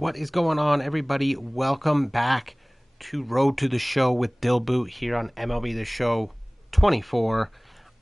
What is going on, everybody? Welcome back to Road to the Show with Dill Boot here on MLB The Show 24.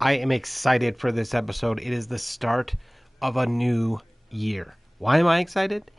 I am excited for this episode. It is the start of a new year. Why am I excited?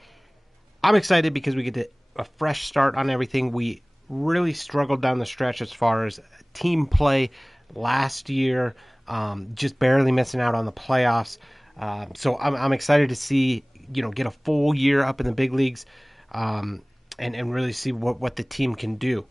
I'm excited because we get to, a fresh start on everything. We really struggled down the stretch as far as team play last year, um, just barely missing out on the playoffs. Um, so I'm, I'm excited to see you know get a full year up in the big leagues, um, and and really see what what the team can do.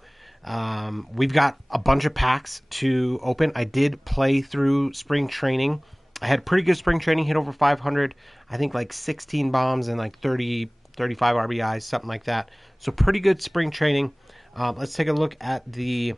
Um, we've got a bunch of packs to open. I did play through spring training. I had pretty good spring training, hit over 500. I think like 16 bombs and like 30, 35 RBIs, something like that. So pretty good spring training. Um, let's take a look at the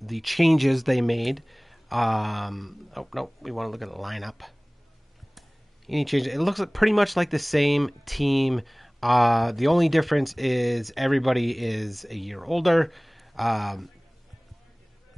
the changes they made. Um, oh no, we want to look at the lineup. Any change? It looks pretty much like the same team. Uh, the only difference is everybody is a year older. Um,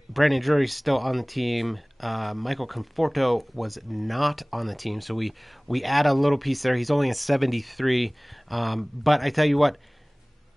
Brandon Drury's still on the team. Uh, Michael Conforto was not on the team, so we we add a little piece there. He's only a 73, um, but I tell you what,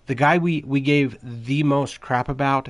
the guy we we gave the most crap about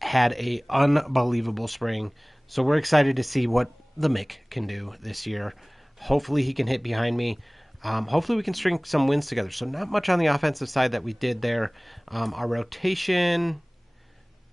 had a unbelievable spring. So we're excited to see what the Mick can do this year. Hopefully he can hit behind me. Um, hopefully we can string some wins together. So not much on the offensive side that we did there. Um, our rotation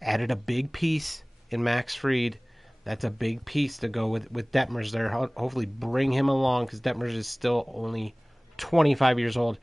added a big piece in Max Fried. That's a big piece to go with with Detmers there. Ho- hopefully bring him along because Detmers is still only 25 years old.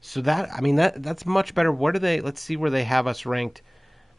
So that I mean that that's much better. Where do they? Let's see where they have us ranked.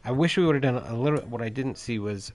I wish we would have done a little. What I didn't see was,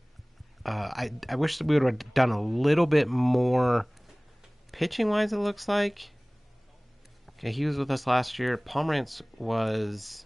uh, I I wish we would have done a little bit more pitching wise. It looks like. Okay, he was with us last year. Pomeranz was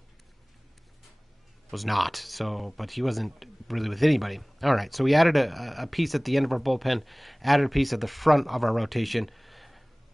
was not. So, but he wasn't really with anybody. All right, so we added a, a piece at the end of our bullpen, added a piece at the front of our rotation.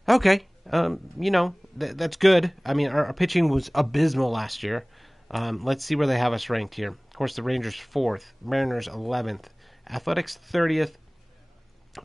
Okay, um, you know th- that's good. I mean, our, our, pitching was abysmal last year. Um, let's see where they have us ranked here. Of course, the Rangers fourth, Mariners eleventh, Athletics thirtieth.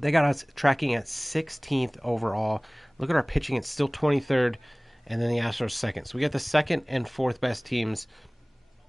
They got us tracking at 16th overall. Look at our pitching; it's still 23rd, and then the Astros second. So we got the second and fourth best teams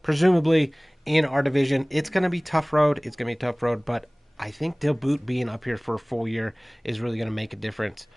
presumably in our division. It's going to be tough road. It's going to be a tough road, but I think Dill Boot being up here for a full year is really going to make a difference.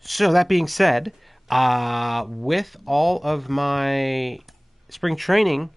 So that being said, uh, with all of my spring training,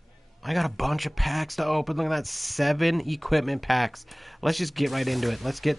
I got a bunch of packs to open. Look at that, seven equipment packs. Let's just get right into it. Let's get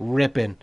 ripping.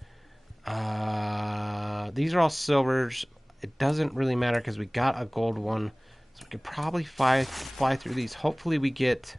Uh, these are all silvers. It doesn't really matter because we got a gold one. So we could probably fly fly through these. Hopefully we get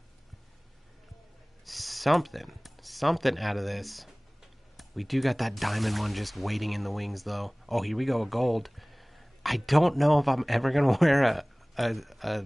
something. Something out of this. We do got that diamond one just waiting in the wings though. Oh, here we go, a gold. I don't know if I'm ever gonna wear a a, a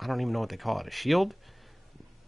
I don't even know what they call it, a shield?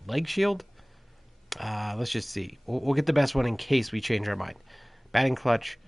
Leg shield? Uh, let's just see. We'll, we'll get the best one in case we change our mind. Batting clutch,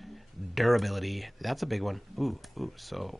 durability. That's a big one. Ooh, ooh. So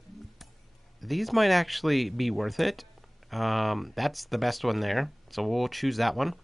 these might actually be worth it. Um, that's the best one there, so we'll choose that one.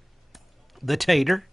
The tater.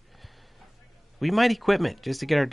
We might equipment just to get our.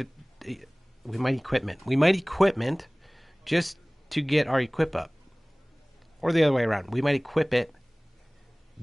We might equipment. We might equipment just to get our equip up, or the other way around. We might equip it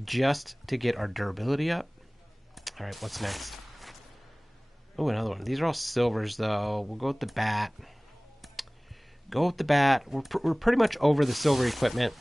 just to get our durability up. All right, what's next? Oh, another one. These are all silvers, though. We'll go with the bat. Go with the bat. We're, pr- we're pretty much over the silver equipment.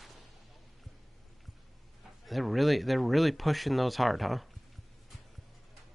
They're really they're really pushing those hard, huh?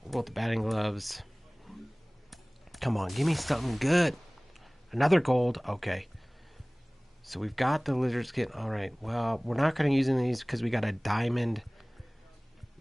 We'll go with the batting gloves. Come on, give me something good. Another gold. Okay. So we've got the lizard skin. All right. Well, we're not going to use any of these because we got a diamond.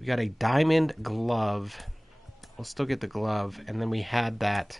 We got a diamond glove. We'll still get the glove, and then we had that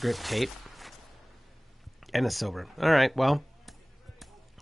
grip tape and a silver. All right, well,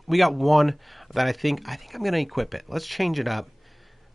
we got one that I think I think I'm gonna equip it. Let's change it up.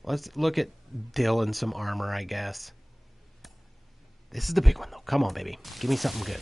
Let's look at Dill and some armor, I guess. This is the big one though. Come on, baby, give me something good.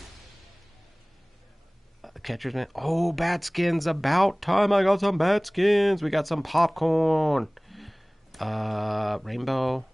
Uh, catcher's man. Oh, bat skins! About time I got some bat skins. We got some popcorn, uh, rainbow,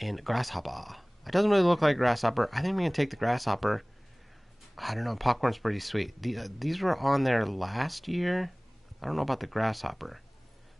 and grasshopper. It doesn't really look like grasshopper. I think I'm gonna take the grasshopper I don't know. Popcorn's pretty sweet. The, uh, these were on there last year. I don't know about the grasshopper.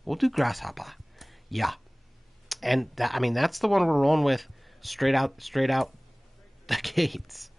We'll do grasshopper. Yeah. And that, I mean that's the one we're rolling with straight out straight out the gates.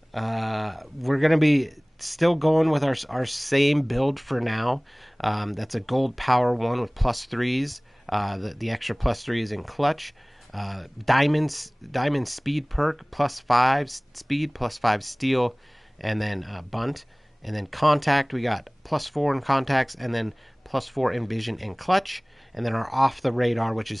Uh, we're gonna be still going with our our same build for now. Um, that's a gold power one with plus threes. Uh, the the extra plus is in clutch. Uh, diamonds diamond speed perk plus five speed plus five steel, and then uh, bunt. And then contact we got plus four in contacts, and then plus four in vision and clutch. And then our off the radar, which is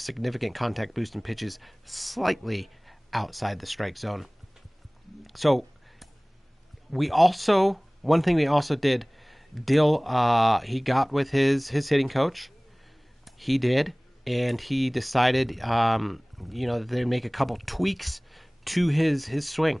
significant contact boost and pitches slightly outside the strike zone. So we also one thing we also did, Dill uh, he got with his his hitting coach. He did, and he decided, um, you know, they make a couple tweaks to his his swing.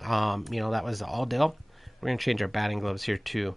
Um, you know, that was all Dill. We're gonna change our batting gloves here too.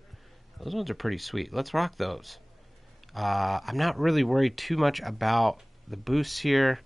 Those ones are pretty sweet. Let's rock those. Uh, I'm not really worried too much about the boosts here.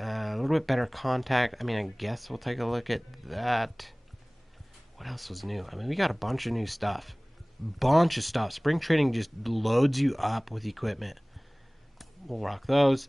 Uh, a little bit better contact. I mean, I guess we'll take a look at that. What else was new? I mean, we got a bunch of new stuff. Bunch of stuff. Spring training just loads you up with equipment. We'll rock those.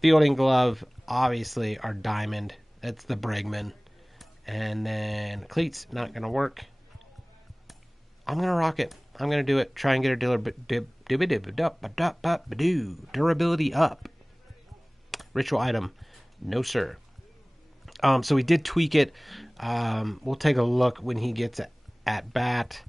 Fielding glove, obviously, our diamond. That's the Bregman. And then cleats, not going to work. I'm going to rock it. I'm going to do it. Try and get a dealer. Durability up. Ritual item. No, sir. Um, so we did tweak it. Um, we'll take a look when he gets at bat.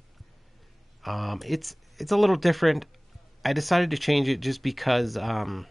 Um, it's it's a little different. I decided to change it just because um,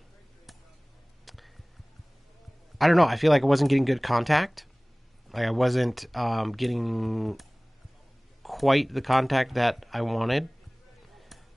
I don't know. I feel like I wasn't getting good contact. Like I wasn't um, getting quite the contact that I wanted.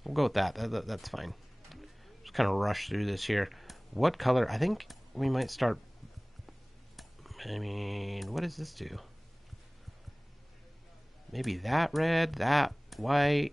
We'll go with that. that, that that's fine. Just kind of rush through this here. What color? I think we might start. I mean, what does this do? Maybe that red, that white.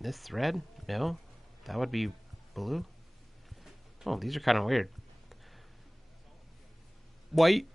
This red? No. That would be blue. Oh, these are kind of weird. White.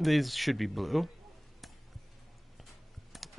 These should be blue.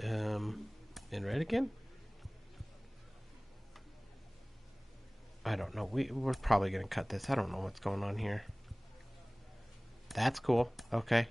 Um, and red again? I don't know. We, we're probably going to cut this. I don't know what's going on here. That's cool. Okay.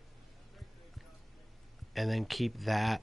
And then keep that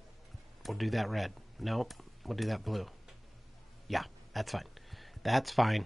We'll do that red. Nope. We'll do that blue. Yeah, that's fine. That's fine.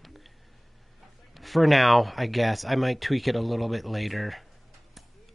For now, I guess. I might tweak it a little bit later.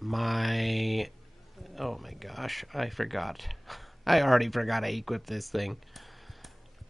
My... Oh my gosh, I forgot. I already forgot I equipped this thing.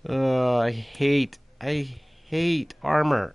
Uh, I hate, I hate armor.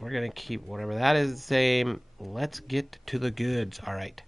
We're gonna keep whatever that is the same. Let's get to the goods. All right.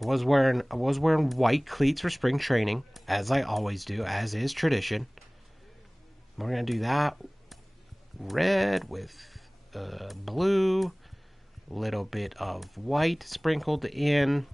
I was wearing I was wearing white cleats for spring training, as I always do, as is tradition. We're gonna do that red with uh, blue, little bit of white sprinkled in.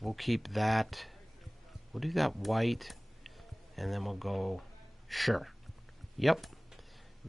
We'll keep that. We'll do that white, and then we'll go. Sure. Yep.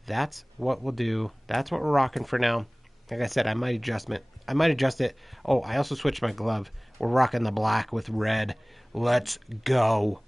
That's what we'll do. That's what we're rocking for now. Like I said, I might adjustment I might adjust it. Oh, I also switched my glove. We're rocking the black with red. Let's go.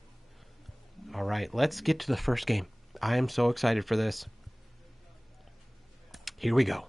All right, let's get to the first game. I am so excited for this. Here we go.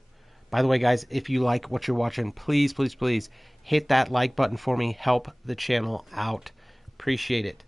By the way, guys, if you like what you're watching, please, please, please hit that like button for me. Help the channel out. Appreciate it.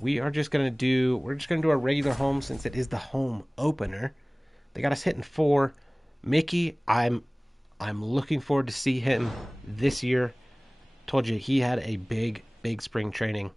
We are just going to do, we're just to do our regular home since it is the home opener. They got us hitting four. Mickey, I'm I'm looking forward to see him this year. Told you he had a big, big spring training.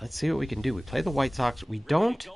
Let's see what we can do. We play the White Sox. We don't.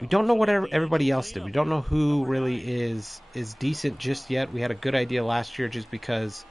We don't know what everybody else did. We don't know who really is is decent just yet. We had a good idea last year just because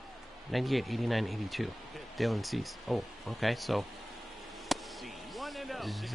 98, 89, 82. Dylan Cease. Oh, okay. So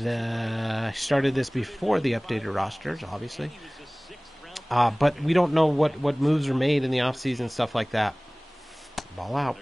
the started this before the updated rosters, obviously. Uh, but we don't know what, what moves are made in the offseason, stuff like that. Ball out.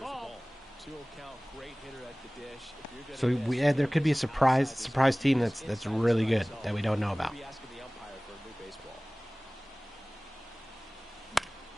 So we, yeah, there could be a surprise surprise team that's that's really good that we don't know about.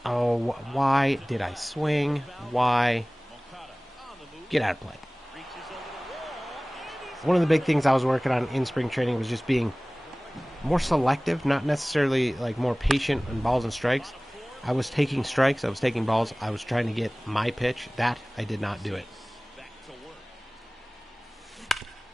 Oh, why did I swing? Why? Get out of play. one of the big things I was working on in spring training was just being more selective, not necessarily like more patient on balls and strikes. I was taking strikes, I was taking balls, I was trying to get my pitch. That I did not do it.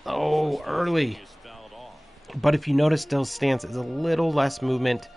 Oh, early. But if you notice, Dill's stance is a little less movement,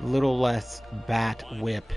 a little less bat whip.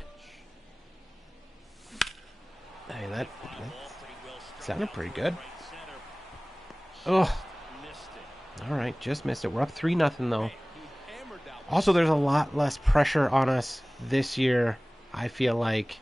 Hey, that, that sounded pretty good. Oh. All right, just missed it. We're up 3 nothing though. Also, there's a lot less pressure on us this year. I feel like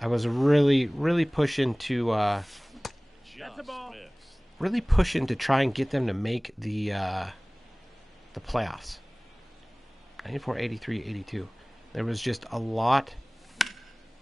I was really, really pushing to, uh, really pushing to try and get them to make the, uh, the playoffs. 94, 83, 82. There was just a lot.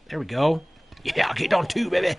There we go. Yeah, I'll get on two, baby.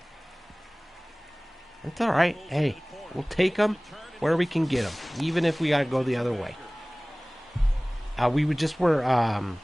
That's all right. Hey, we'll take them where we can get them, even if we got to go the other way. Uh, we would just were. Um,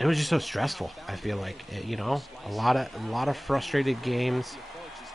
it was just so stressful. I feel like it, you know a lot of a lot of frustrated games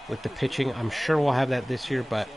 with the pitching. I'm sure we'll have that this year, but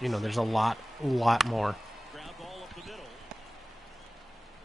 you know there's a lot, lot more.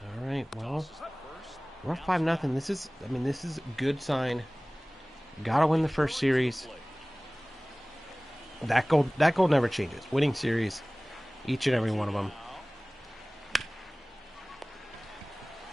All right, well, we're up five nothing. This is, I mean, this is a good sign. Got to win the first series. That goal, that goal never changes. Winning series, each and every one of them.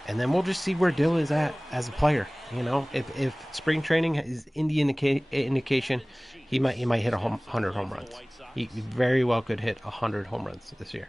And then we'll just see where Dill is at as a player. You know, if if spring training is in the indica indication, he might he might hit a home, hundred home runs. He very well could hit hundred home runs this year.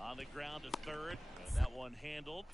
On the ground to third, that one handled.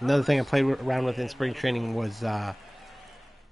Another thing I played around with in spring training was uh,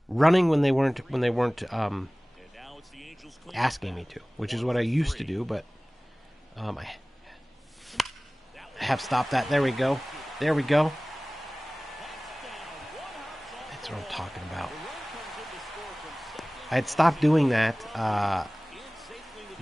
running when they weren't when they weren't um, asking me to, which is what I used to do, but um, I have stopped that. There we go. There we go. That's what I'm talking about. I had stopped doing that uh,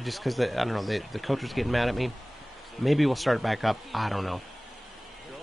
just because I don't know the, the coach was getting mad at me. Maybe we'll start back up. I don't know.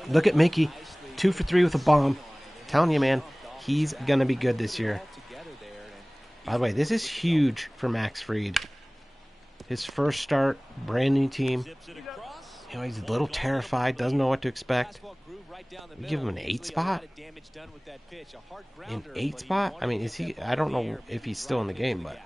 Look at Mickey, two for three with a bomb. telling you, man, he's gonna be good this year. By the way, this is huge for Max Fried. His first start, brand new team. You know, he's a little terrified, doesn't know what to expect. We give him an eight spot. An eight spot? I mean, is he? I don't know if he's still in the game, but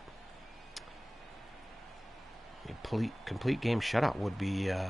complete complete game shutout would be uh,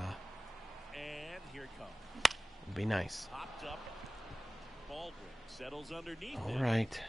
would be nice. All right.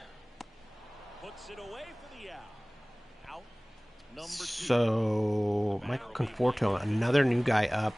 So Michael Conforto, another new guy up.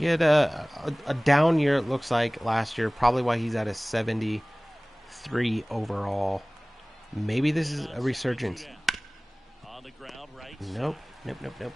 He had a, a, down year, it looks like, last year. Probably why he's at a 73 overall. Maybe this is a resurgence. Nope, nope, nope, nope.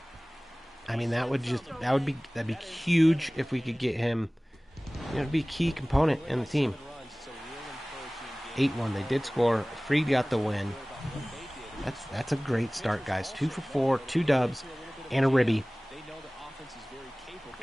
I mean, that would just that would be that'd be huge if we could get him. Know, it'd be a key component in the team. 8-1. They did score. Fried got the win. That's that's a great start, guys. Two for four, two dubs, and a ribby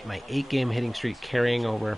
my eight game hitting streak carrying over.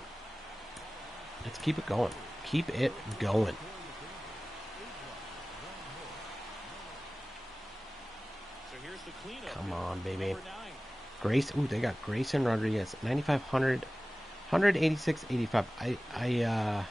Let's keep it going. Keep it going. Come on, baby. Grace. Ooh, they got Grayson Rodriguez. 9,500. 186, 85. I, I, uh,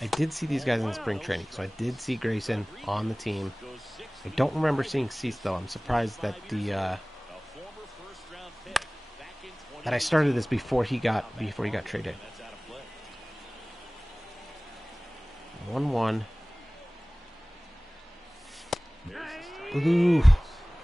I did see these guys in spring training, so I did see Grayson on the team. I don't remember seeing Cease, though. I'm surprised that the, uh, that I started this before he got before he got traded. One one. Ooh.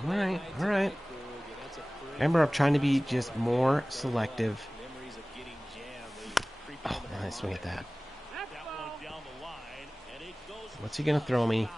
All right, all right. Remember, I'm trying to be just more selective. Oh, nice swing at that. What's he gonna throw me?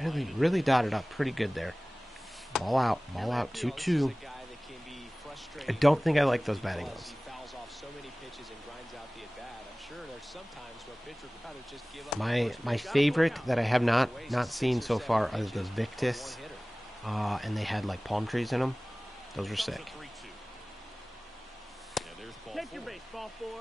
Really, really dotted up pretty good there. Ball out, ball out, two two. I don't think I like those batting balls. My my favorite that I have not not seen so far are the Victus, uh, and they had like palm trees in them. Those were sick.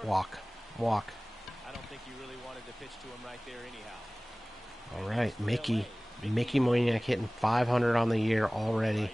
Walk, walk. I don't think you really wanted to pitch to him right there anyhow. All right, Mickey. Mickey Moniak hitting 500 on the year already.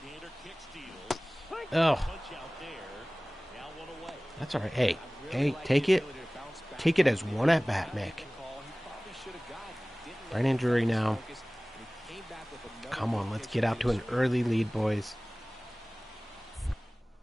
Oh. That's all right. Hey, hey, take it. Take it as one at bat, Mick. Brandon Drury now. Come on, let's get out to an early lead, boys.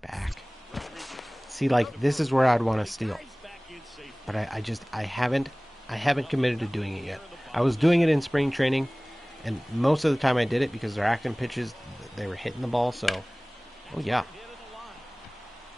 Back. See, like, this is where I'd want to steal. But I, I just, I haven't, I haven't committed to doing it yet. I was doing it in spring training, and most of the time I did it because they're acting pitches, they were hitting the ball, so, oh yeah.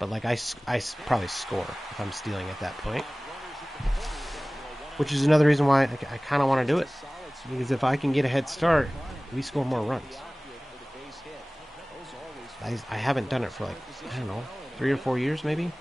But like, I, I probably score if I'm stealing at that point. Which is another reason why I, I kind of want to do it. Because if I can get a head start, we score more runs. I, I haven't done it for like, I don't know, three or four years maybe.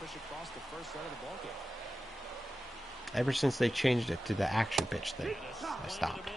Ever since they changed it to the action pitch thing, I stopped.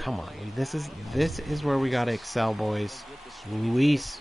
Come on, this is this is where we gotta excel, boys. Luis,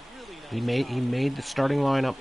he made he made the starting lineup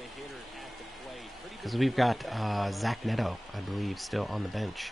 because we've got uh, Zach Neto, I believe, still on the bench.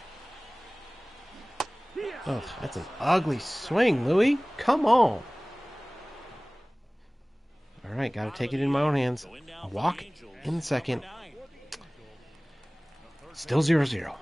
Oh, that's an ugly swing, Louis. Come on. All right, got to take it in my own hands. Walk in second. Still 0 0.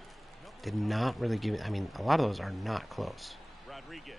Did not really give it. I mean, a lot of those are not close. Rodriguez,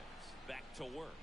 back to work.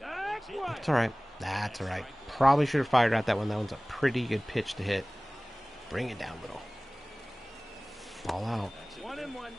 That's all right. That's all right. Probably should have fired out that one. That one's a pretty good pitch to hit. Bring it down, little. Ball out. One and one.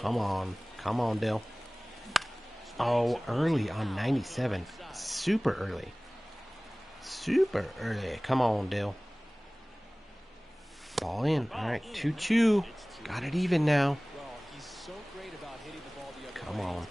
Come on. Come on, Dill. Oh, early on 97. Super early. Super early. Come on, Dill. Ball in. All right, 2-2. Got it even now. Come on.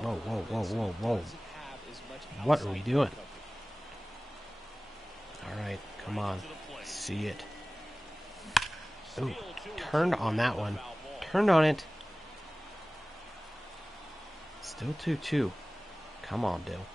Whoa, whoa, whoa, whoa, whoa. What are we doing? All right, come on. See it. Ooh, turned on that one. Turned on it. Still 2-2. Come on, Dill.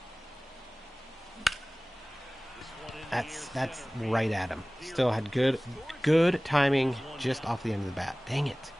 That's that's right at him. Still had good good timing just off the end of the bat. Dang it.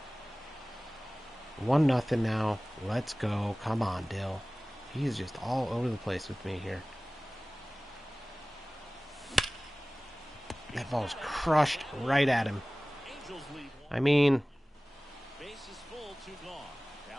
One nothing now. Let's go. Come on, Dill. He's just all over the place with me here. That ball's crushed right at him. I mean,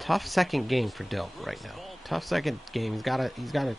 tough second game for Dill right now. Tough second game. He's got to he's got to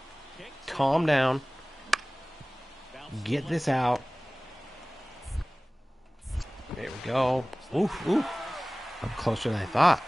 calm down. Get this out. There we go. Oof, oof. I'm closer than I thought.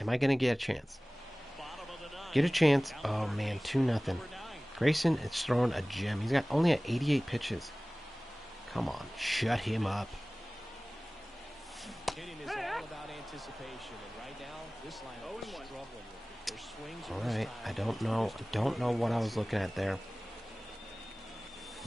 Am I going to get a chance? Get a chance. Oh, man, 2 nothing. Grayson is throwing a gem. He's got only at 88 pitches. Come on, shut him up. All right, I don't know. I don't know what I was looking at there.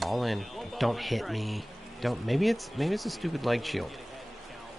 Ball in. Don't hit me. Don't. Maybe it's maybe it's a stupid leg shield.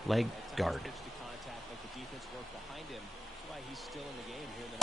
Leg guard.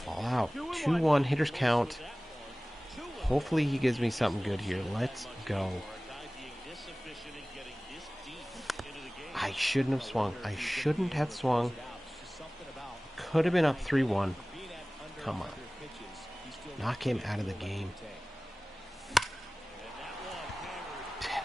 All out. 2-1 hitters count. Hopefully he gives me something good here. Let's go. I shouldn't have swung. I shouldn't have swung. Could have been up 3-1. Come on. Knock him out of the game.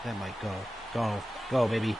That might go. Go. Go, baby.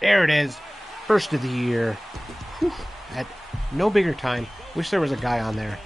There it is. First of the year. At no bigger time. Wish there was a guy on there.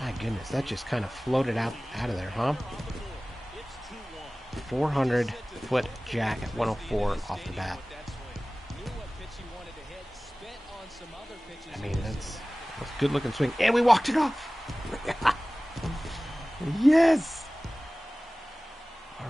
My goodness, that just kind of floated out out of there, huh? 400 foot jack at 104 off the bat. I mean, that's, that's a good looking swing. And we walked it off. yes.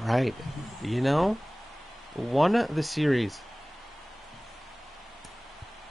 Right. You know, won the series.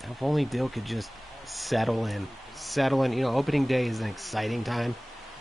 If only Dill could just settle in. Settle in. You know, opening day is an exciting time.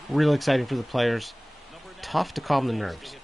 Real exciting for the players. Tough to calm the nerves.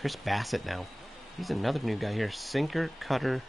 Chris Bassitt now. He's another new guy here. Sinker, cutter,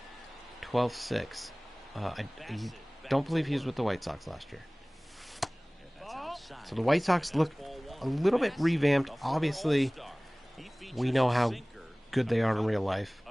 12-6. Uh, I, I don't believe he was with the White Sox last year. So the White Sox look a little bit revamped. Obviously, we know how good they are in real life.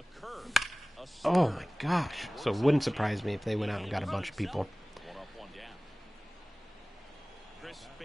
Oh my gosh. So it wouldn't surprise me if they went out and got a bunch of people.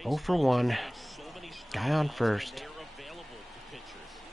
0 for 1. Guy on first.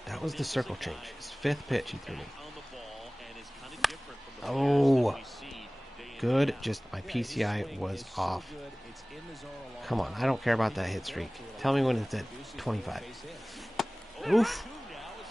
That was the circle change. His fifth pitch he threw me. Oh. Good. Just my PCI was off. Come on. I don't care about that hit streak. Tell me when it's at 25. Oof.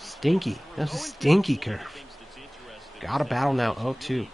Stinky. That's a stinky curve. Got a battle now. 0-2.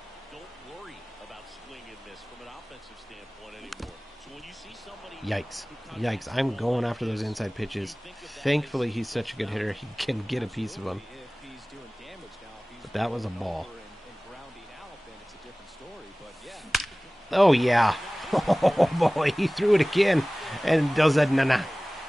Yikes. Yikes. I'm going after those inside pitches. Thankfully, he's such a good hitter. He can get a piece of them. But that was a ball. Oh, yeah. Oh, boy. He threw it again and does that. Nah,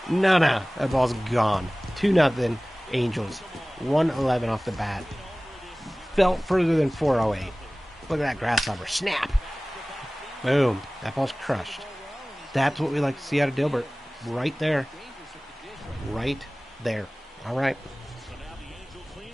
nah. That ball's gone. 2 nothing. Angels. 111 off the bat. Felt further than 408. Look at that grasshopper. Snap. Boom. That ball's crushed. That's what we like to see out of Dill Boot. Right there. Right there. All right.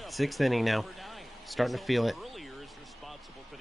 Sixth inning now. Starting to feel it.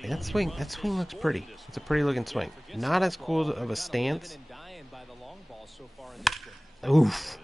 That swing, that swing looks pretty. It's a pretty looking swing. Not as cool of a stance. Oof.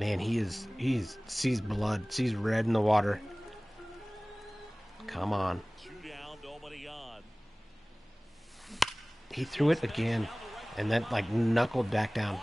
Man, he is he sees blood, sees red in the water. Come on. He threw it again. And then, like, knuckled back down.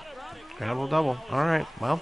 Ground will double. All right, well.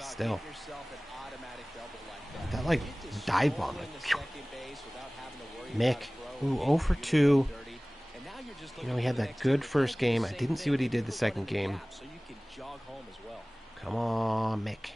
Still. That, like, dive bomb. Mick. Ooh, 0 for 2. You know, he had that good first game. I didn't see what he did the second game. Come on, Mick.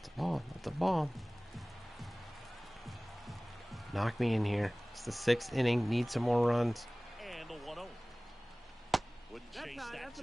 It's a ball. It's a ball. Knock me in here. It's the sixth inning. Need some more runs.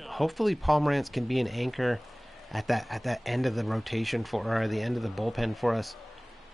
Hopefully, Pomeranz can be an anchor at that at that end of the rotation for or the end of the bullpen for us.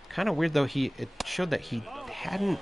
Kind of weird though. He it showed that he hadn't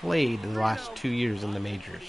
played the last two years in the majors,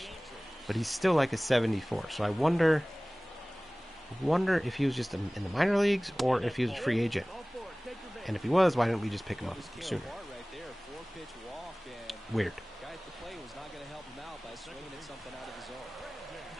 but he's still like a 74. So I wonder wonder if he was just in the minor leagues or if he was a free agent. And if he was, why didn't we just pick him up sooner? Weird.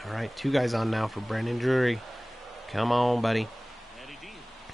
All right, two guys on now for Brandon Drury. Come on, buddy.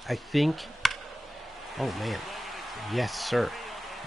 I think. Oh man. Yes, sir.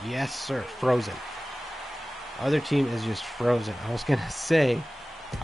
Yes, sir. Frozen. Other team is just frozen. I was gonna say,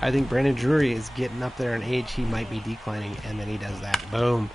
I think Brandon Drury is getting up there in age. He might be declining, and then he does that. Boom.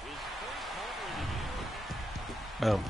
Boom.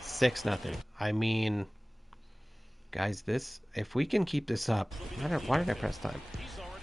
Six nothing. I mean, guys, this if we can keep this up. Why did I press time?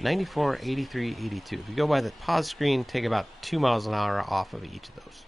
94, 83, 82. If you go by the pause screen, take about two miles an hour off of each of those.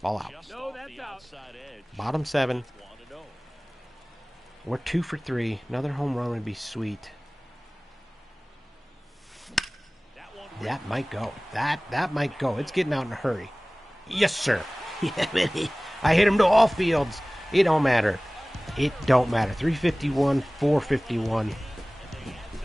Ball out. Bottom seven. We're two for three. Another home run would be sweet. That might go. That that might go. It's getting out in a hurry. Yes, sir. I hit him to all fields. It don't matter. It don't matter. 351, 451.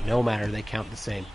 No matter. They count the same.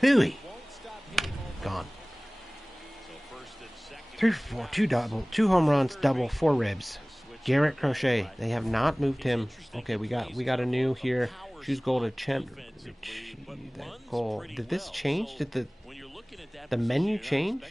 Pooey. Gone. Three for four, two double, two home runs, double, four ribs. Garrett Crochet. They have not moved him. Okay, we got we got a new here. Choose goal to champ. Goal. Did this change? Did the the menu change?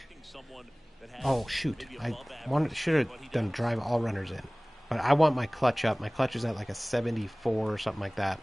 Oh shoot! I wanted should have done drive all runners in, but I want my clutch up. My clutch is at like a 74 or something like that.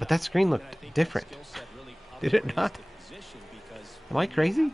But that screen looked different. Did it not? Am I crazy?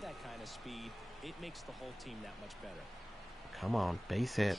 Come on, base hit.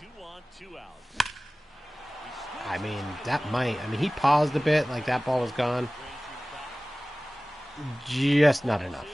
I mean, that might. I mean, he paused a bit, like that ball was gone. Just not enough.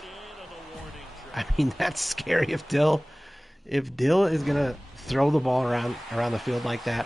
I mean, that's scary if Dill, if Dill is gonna throw the ball around around the field like that.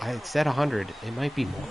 I said 100. It might be more.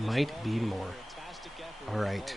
Might be more. All right.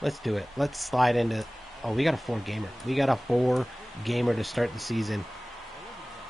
Let's do it. Let's slide into. Oh, we got a four gamer. We got a four gamer to start the season.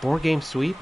Four game sweep.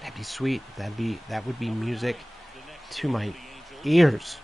That'd be sweet. That'd be that would be music to my ears.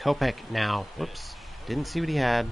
Kopech now. Whoops. Didn't see what he had.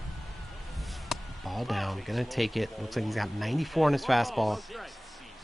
Ball down. Gonna take it. Looks like he's got 94 on his fastball.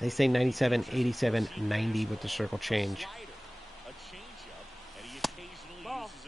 They say 97, 87, 90 with the circle change.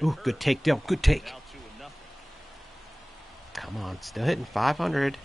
Ooh, good take, Dill. Good take. Come on. Still hitting 500.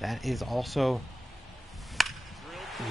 That is also...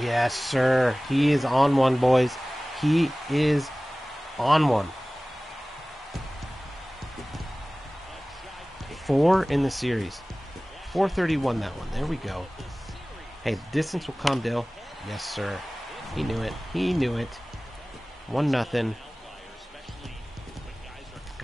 Yes, sir. He is on one, boys. He is on one. Four in the series. 431 that one. There we go. Hey, distance will come, Dill. Yes, sir. He knew it. He knew it. One nothing.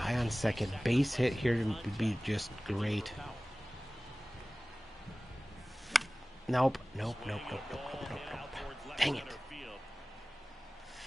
On second. Base hit here would be just great. Nope. Nope. Nope. Nope. Nope. Nope. Nope. nope. Dang it.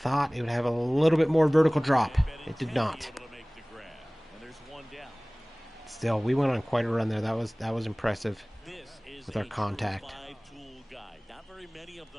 Thought it would have a little bit more vertical drop. It did not. Still, we went on quite a run there. That was that was impressive with our contact.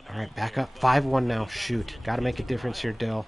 All right, back up. 5-1 now. Shoot. Got to make a difference here, Dill.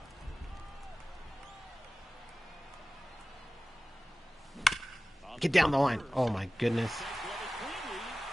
Get down the line. Oh, my goodness.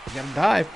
You got to dive.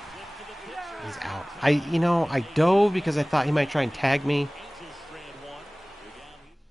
He's out. I, you know, I dove because I thought he might try and tag me.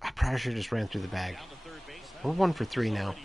I probably should have just ran through the bag. We're one for three now.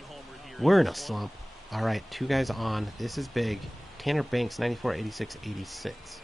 We're in a slump. All right, two guys on. This is big. Tanner Banks, 94, 86, 86.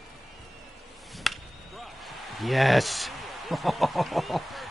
Yes.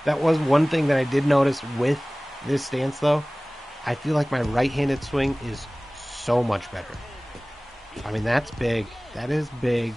that was one thing that I did notice with this stance, though. I feel like my right-handed swing is so much better. I mean, that's big. That is big.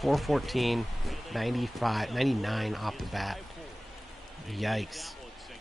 414, 95, 99 off the bat. Yikes.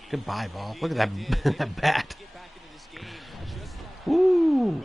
Goodbye, ball. Look at that, that bat. Woo!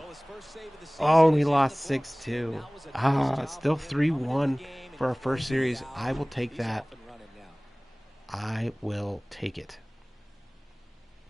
Oh, we lost 6-2. Ah, still 3-1 for our first series. I will take that. I will take it.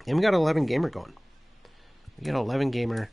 And we got 11 gamer going. We got 11 gamer.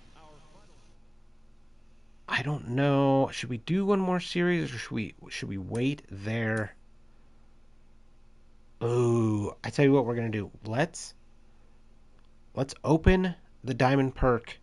I don't know. Should we do one more series or should we should we wait there? Oh, I tell you what we're gonna do. Let's let's open the diamond perk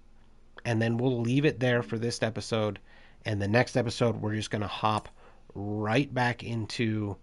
and then we'll leave it there for this episode. And the next episode we're just gonna hop right back into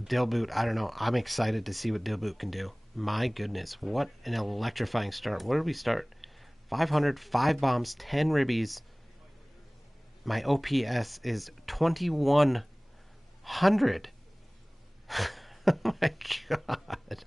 Dilboot. I don't know. I'm excited to see what Dilboot can do. My goodness, what an electrifying start. Where did we start? 500, 5 bombs, 10 ribbies. My OPS is 2100. oh my god.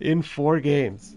In 4 games.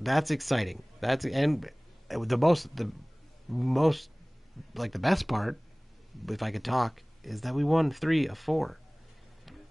That's exciting. That's and the most the most like the best part, if I could talk, is that we won 3 of 4.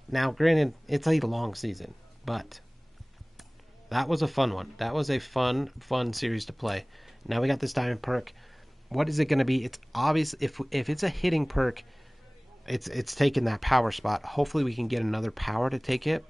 Now, granted, it's a long season, but that was a fun one. That was a fun, fun series to play. Now we got this diamond perk. What is it going to be? It's obvious if if it's a hitting perk, it's it's taking that power spot. Hopefully we can get another power to take it.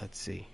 Let's see.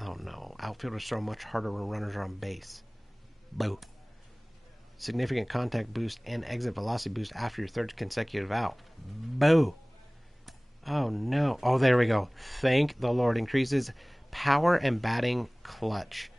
Oh no, outfielders throw much harder when runners are on base. Boo. Significant contact boost and exit velocity boost after your third consecutive out. Boo. Oh no. Oh, there we go. Thank the Lord. Increases power and batting clutch.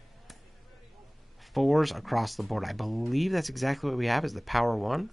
Fours across the board. I believe that's exactly what we have is the power one.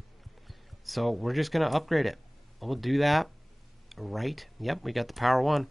So we're just going to upgrade it. We'll do that. Right. Yep, we got the power one.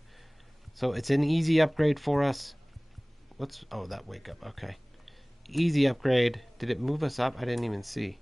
So it's an easy upgrade for us. What's oh that wake up. Okay. Easy upgrade. Did it move us up? I didn't even see.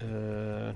Uh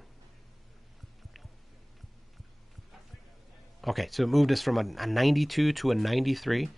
Okay, so it moved us from a, a 92 to a 93.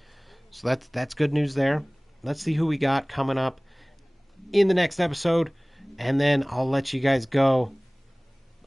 So that's that's good news there. Let's see who we got coming up in the next episode, and then I'll let you guys go.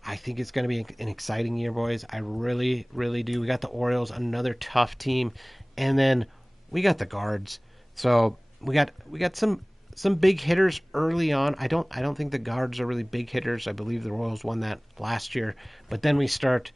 I think it's going to be an exciting year, boys. I really, really do. We got the Orioles, another tough team, and then we got the guards. So we got we got some some big hitters early on. I don't I don't think the guards are really big hitters. I believe the Royals won that last year, but then we start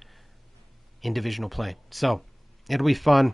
in divisional play. So it'll be fun.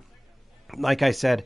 Like I said,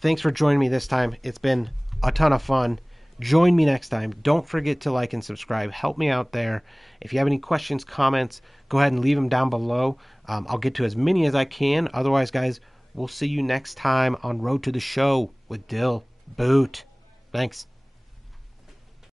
thanks for joining me this time. It's been a ton of fun. Join me next time. Don't forget to like and subscribe. Help me out there. If you have any questions, comments, go ahead and leave them down below. Um, I'll get to as many as I can. Otherwise, guys, we'll see you next time on Road to the Show with Dill Boot. Thanks.